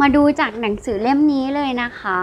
มาดูจากหนังสือเล่มนี้เลยนะคะ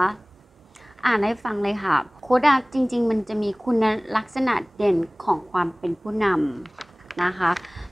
อ่านให้ฟังเลยค่ะโคดาจริง ๆ มันจะมีคุณลักษณะเด่นของความเป็นผู้นำนะคะ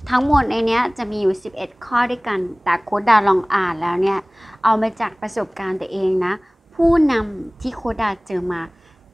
ทั้งหมดในนี้จะมีอยู่ 11 ข้อด้วยกัน แต่โคดาลองอ่านแล้วเนี่ย เอามาจากประสบการณ์ตัวเองนะ ผู้นำที่โคดาเจอมา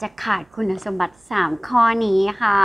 จะขาดคุณสมบัติ 3 ข้อนี้ค่ะ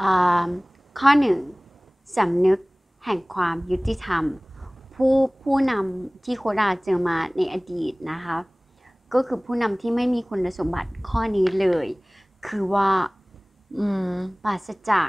อ่าข้อ 1สำนึกแห่งความยุติธรรม ผู้ผู้นำที่โคดาเจอมาในอดีตนะคะ ก็คือผู้นำที่ไม่มีคุณสมบัติข้อนี้เลย คือว่าอืมปราศจาก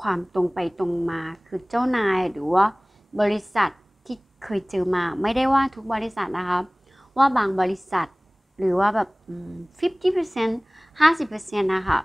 ความตรงไปตรงมา คือเจ้านายหรือว่าบริษัทที่เคยเจอมา ไม่ได้ว่าทุกบริษัทนะคะ ว่าบางบริษัทหรือว่าแบบอืม50% 50%นะคะ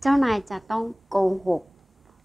เจ้านายจะต้องโกหก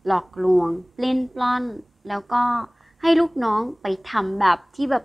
หลอกลวง ปลิ้นปล้อน แล้วก็ ให้ลูกน้องไปทำแบบที่แบบ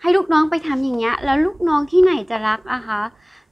ให้ลูกน้องไปทำอย่างเงี้ย แล้วลูกน้องที่ไหนจะรักอะคะ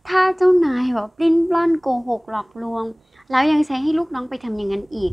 ถ้าเจ้านายแบบปลิ้นปล้อนโกหกหลอกลวง แล้วยังใช้ให้ลูกน้องไปทำอย่างนั้นอีก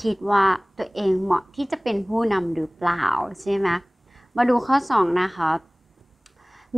คิดว่าตัวเองเหมาะที่จะเป็นผู้นำหรือเปล่าใช่ไหมมาดูข้อ 2 นะคะ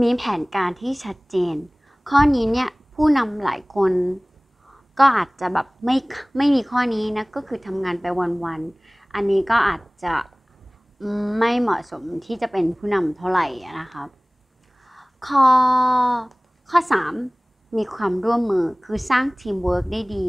มีแผนการที่ชัดเจน ข้อนี้เนี่ยผู้นำหลายคนก็อาจจะแบบไม่ไม่มีข้อนี้นะก็คือทำงานไปวันๆอันนี้ก็อาจจะ ไม่เหมาะสมที่จะเป็นผู้นำเท่าไหร่นะครับ ข้อข้อ 3 มีความร่วมมือคือสร้างทีมเวิร์กได้ดี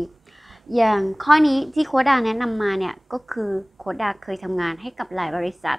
อย่างข้อนี้ที่โค้ชดาแนะนำมาเนี่ยก็คือโค้ชดาเคยทำงานให้กับหลายบริษัท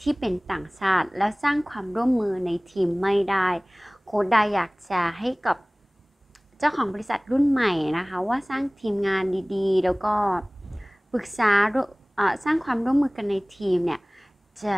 ที่เป็นต่างชาติ แล้วสร้างความร่วมมือในทีมไม่ได้ โคดาอยากจะให้กับเจ้าของบริษัทรุ่นใหม่นะคะ ว่าสร้างทีมงานดีๆ แล้วก็ปรึกษาสร้างความร่วมมือกันในทีมเนี่ย จะ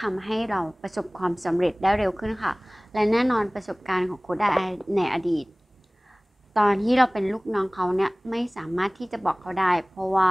ทำให้เราประสบความสำเร็จได้เร็วขึ้นค่ะ และแน่นอนประสบการณ์ของโคดาในอดีต ตอนที่เราเป็นลูกน้องเขาเนี่ยไม่สามารถที่จะบอกเขาได้ เพราะว่า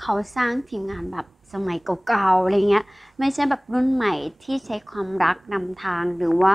เขาสร้างทีมงานแบบสมัยเก่าๆอะไรเงี้ย ไม่ใช่แบบรุ่นใหม่ที่ใช้ความรักนำทางหรือว่า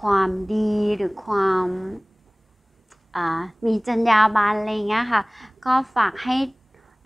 ความดีหรือความมีจรรยาบรรณอะไรเงี้ยค่ะ ก็ฝากให้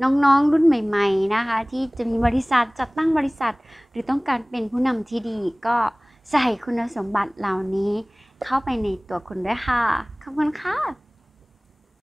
น้องๆรุ่นใหม่ ๆนะคะ ที่จะมีบริษัทจัดตั้งบริษัท หรือต้องการเป็นผู้นำที่ดีก็ใส่คุณสมบัติเหล่านี้ เข้าไปในตัวคุณด้วยค่ะ ขอบคุณค่ะ